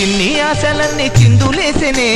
చిన్ని ఆశలన్నీ చిందులేసెనే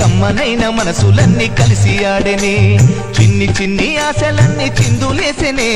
కమ్మనైన మనసులన్నీ కలిసి ఆడెనే. చిన్ని చిన్ని ఆశలన్నీ చిందులేసెనే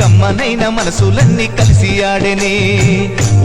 కమ్మనైన మనసులన్నీ కలిసి ఆడెనే.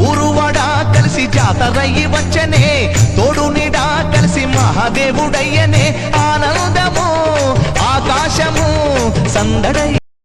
ఊరువాడా కలిసి జాతరయ్యి వచ్చనే తోడు నిడా కలిసి మహాదేవుడయ్యనే. ఆనందము ఆకాశము సందడయ్య